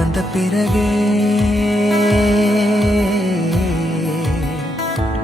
வந்த பிறகே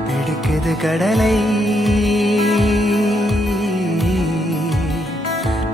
பிடிக்குது கடலை.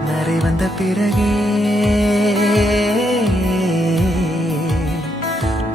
நரை வந்த பிறகே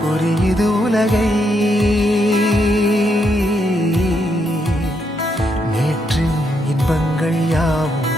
புரியுது உலகை. நேற்றின் இன்பங்கள் யாவும்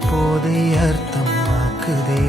இப்போதை அர்த்தம் ஆக்குதே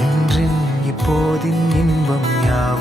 இன்றின் இப்போதின் இன்பம் யார்